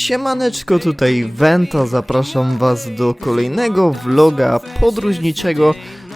Siemaneczko, tutaj Wenta, zapraszam was do kolejnego vloga podróżniczego.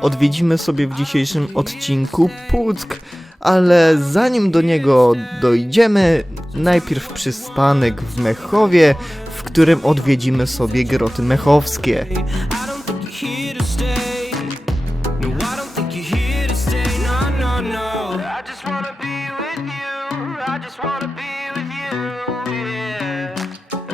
Odwiedzimy sobie w dzisiejszym odcinku Puck, ale zanim do niego dojdziemy, najpierw przystanek w Mechowie, w którym odwiedzimy sobie groty mechowskie.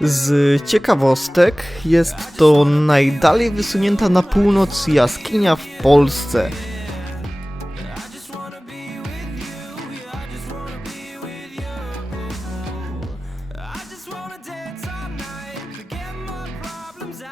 Z ciekawostek jest to najdalej wysunięta na północ jaskinia w Polsce.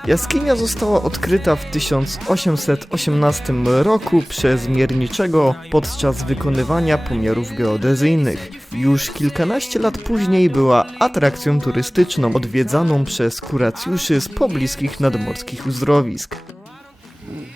Jaskinia została odkryta w 1818 roku przez mierniczego podczas wykonywania pomiarów geodezyjnych. Już kilkanaście lat później była atrakcją turystyczną odwiedzaną przez kuracjuszy z pobliskich nadmorskich uzdrowisk.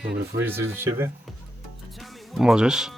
Mogę powiedzieć coś do ciebie? Możesz.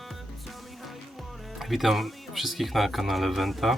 Witam wszystkich na kanale Wenta,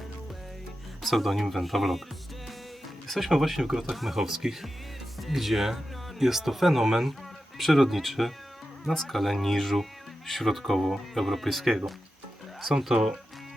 pseudonim Wenta Vlog. Jesteśmy właśnie w Grotach Mechowskich, gdzie jest to fenomen przyrodniczy na skalę niżu środkowoeuropejskiego. Są to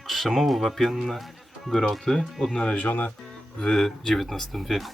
krzemowo-wapienne groty odnalezione w XIX wieku.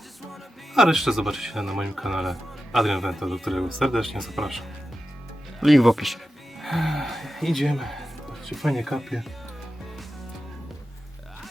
A resztę zobaczycie na moim kanale Adrian Wenta, do którego serdecznie zapraszam. Link w opisie. Idziemy. Patrzcie, fajnie kapie.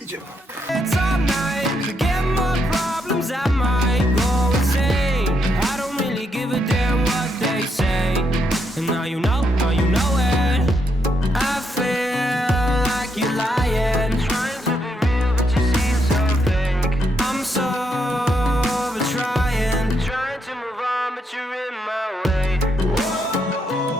Idziemy.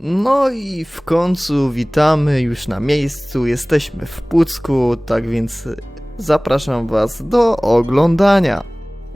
No i w końcu witamy już na miejscu, jesteśmy w Pucku, tak więc zapraszam Was do oglądania.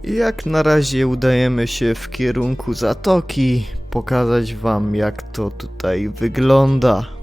Jak na razie udajemy się w kierunku zatoki, pokazać Wam jak to tutaj wygląda.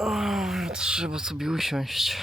O, trzeba sobie usiąść.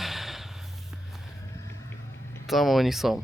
Tam oni są.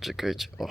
Czekajcie, o.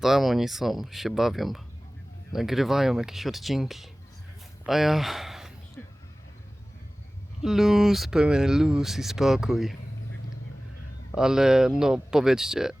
Tam oni są, się bawią. Nagrywają jakieś odcinki. A ja... Luz, pełen luz i spokój. Ale no, powiedzcie,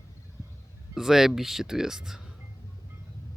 zajebiście tu jest.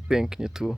Pięknie tu.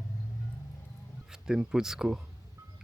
W tym Pucku.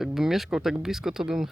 Jakbym mieszkał tak blisko, to bym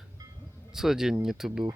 codziennie tu był.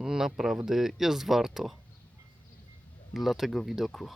Naprawdę jest warto. Dla tego widoku.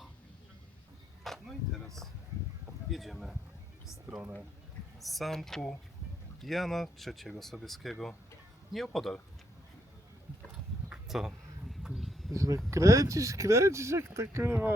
No i teraz jedziemy w stronę zamku Jana III Sobieskiego nieopodal. Co? Kręcisz, kręcisz jak to kurwa.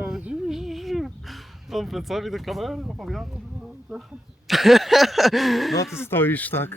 Mam plecami do kamery, opowiadam. No ty stoisz tak.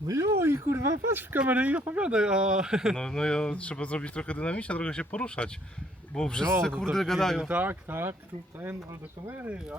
No jo i kurwa patrz w kamerę i opowiadaj, a... No, no ja, trzeba zrobić trochę dynamicznie, trochę się poruszać. Bo wszyscy No, kurde tak, gadają. Tak, tak, tu ten, ale do kamery, a...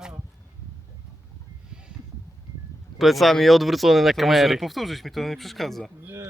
Plecami odwrócone na To kamery. możemy powtórzyć, mi to nie przeszkadza. Nie,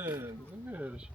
no wiesz.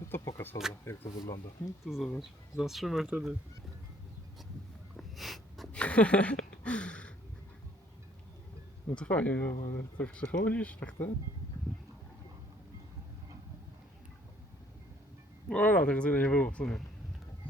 No to pokaż jak to wygląda. No to zobacz, zatrzymaj wtedy. No to fajnie, no, ale tak przechodzisz, tak ten. No dobra, tego tyle nie było w sumie.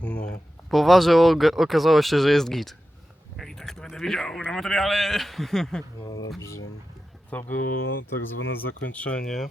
No. Poważnie okazało się, że jest git. I tak to będę widział na materiale. No dobrze. To było tak zwane zakończenie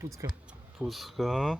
Pucka. Puska.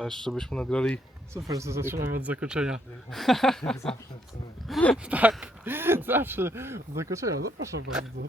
A jeszcze byśmy nagrali. Super, że zaczynamy od zakończenia. Jak zawsze. Tak, zawsze od zakończenia. Zapraszam bardzo.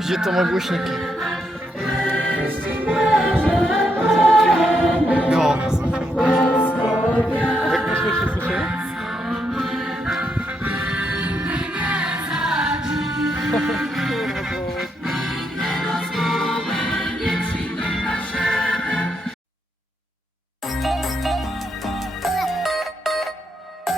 Gdzie to ma głośniki?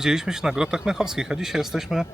Widzieliśmy się na grotach mechowskich, a dzisiaj jesteśmy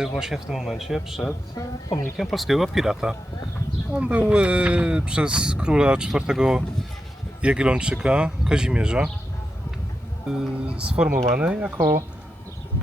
yy, właśnie w tym momencie przed pomnikiem polskiego pirata. On był yy, przez króla IV Jagiellończyka, Kazimierza, yy, sformowany jako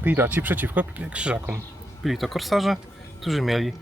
piraci przeciwko krzyżakom. Byli to korsarze, którzy mieli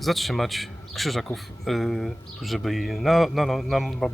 zatrzymać krzyżaków, yy, którzy byli na, na, na, na, na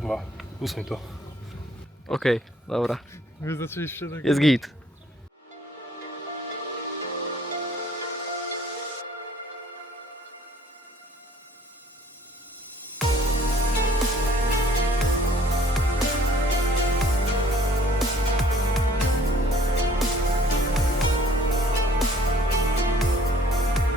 usuń to. Okej, dobra. Wy zaczęliście tak... Jest git.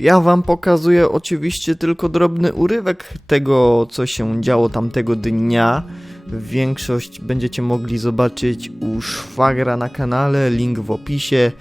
Ja wam pokazuję oczywiście tylko drobny urywek tego, co się działo tamtego dnia. Większość będziecie mogli zobaczyć u szwagra na kanale, link w opisie.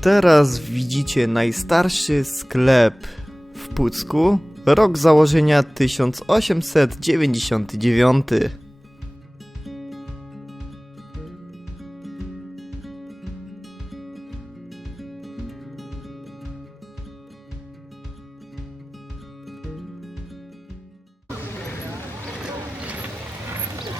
Teraz widzicie najstarszy sklep w Pucku. Rok założenia 1899.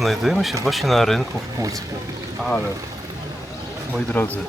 Znajdujemy się właśnie na rynku w Pucku, ale moi drodzy,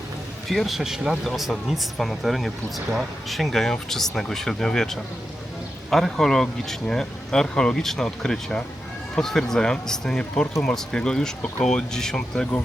pierwsze ślady osadnictwa na terenie Pucka sięgają wczesnego średniowiecza. Archeologicznie, archeologiczne odkrycia potwierdzają istnienie portu morskiego już około X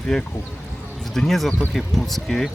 wieku. W dnie Zatoki Puckiej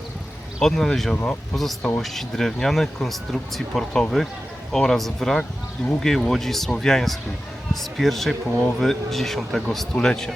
odnaleziono pozostałości drewnianych konstrukcji portowych oraz wrak długiej łodzi słowiańskiej z pierwszej połowy X stulecia,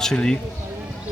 czyli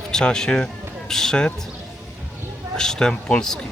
w czasie przed chrztem Polski.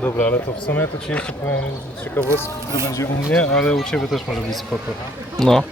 Dobra, ale to w sumie to Ci jeszcze powiem ciekawostkę, która będzie u mnie, ale u Ciebie też może być spoko. No.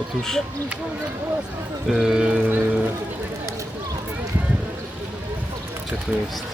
Otóż yy, gdzie to jest?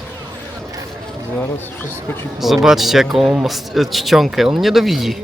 Zaraz wszystko ci powiem. Zobaczcie jaką ma s- e, czcionkę, on nie dowidzi.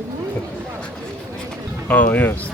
O, jest.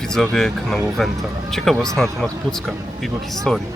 Widzowie kanału Wenta. Ciekawostka na temat Pucka i jego historii.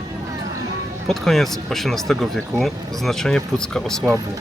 Pod koniec XVIII wieku znaczenie Pucka osłabło.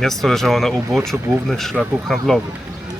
Miasto leżało na uboczu głównych szlaków handlowych,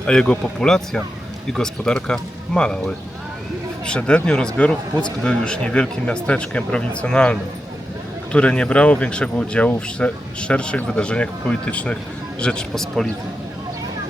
a jego populacja i gospodarka malały. W przededniu rozbiorów Puck był już niewielkim miasteczkiem prowincjonalnym, które nie brało większego udziału w sze- szerszych wydarzeniach politycznych Rzeczypospolitej.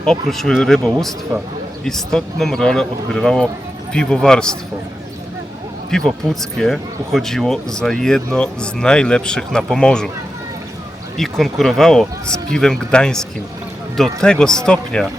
Oprócz rybołówstwa istotną rolę odgrywało piwowarstwo. Piwo puckie uchodziło za jedno z najlepszych na Pomorzu i konkurowało z piwem gdańskim do tego stopnia,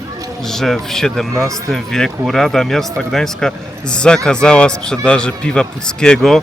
że w XVII wieku Rada Miasta Gdańska zakazała sprzedaży piwa puckiego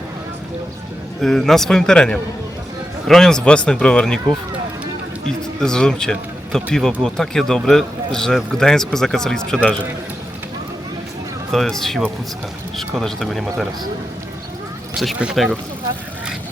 y, na swoim terenie, chroniąc własnych browarników i zrozumcie, to piwo było takie dobre, że w Gdańsku zakazali sprzedaży. To jest siła pucka. Szkoda, że tego nie ma teraz. Coś pięknego.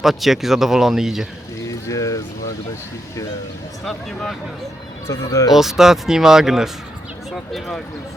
Patrzcie, jaki zadowolony idzie. Idzie z magnesikiem. Ostatni magnes. Co ty dajesz? Ostatni magnes. Ostatni magnes.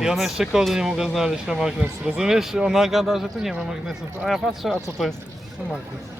I ona jeszcze kodu nie mogła znaleźć na magnes. Rozumiesz? Ona gada, że tu nie ma magnesów. A ja patrzę, a co to jest? To magnes.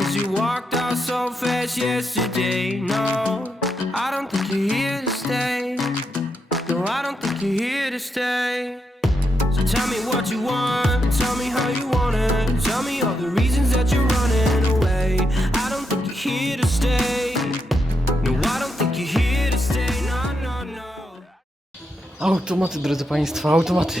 Automaty, drodzy Państwo, automaty.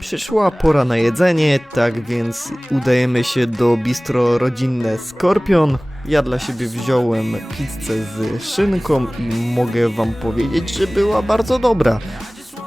Przyszła pora na jedzenie, tak więc udajemy się do bistro rodzinne Skorpion. Ja dla siebie wziąłem pizzę z szynką i mogę wam powiedzieć, że była bardzo dobra.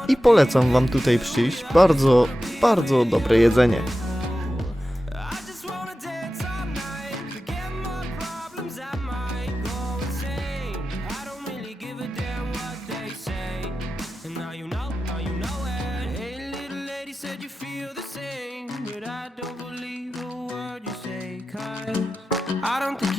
I polecam wam tutaj przyjść. Bardzo, bardzo dobre jedzenie.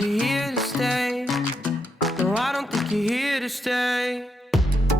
You're here to stay. No, I don't think you're here to stay.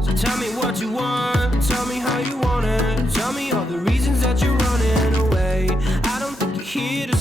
So tell me what you want, tell me how you want it. Tell me all the reasons that you're running away. I don't think you're here to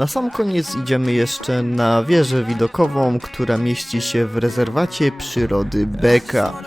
Na sam koniec idziemy jeszcze na wieżę widokową, która mieści się w rezerwacie przyrody Beka.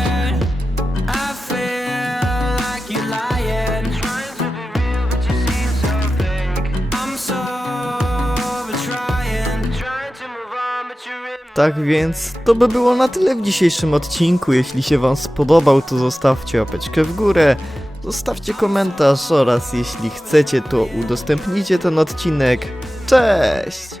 Tak więc to by było na tyle w dzisiejszym odcinku. Jeśli się Wam spodobał, to zostawcie łapeczkę w górę, zostawcie komentarz oraz jeśli chcecie, to udostępnijcie ten odcinek. Cześć!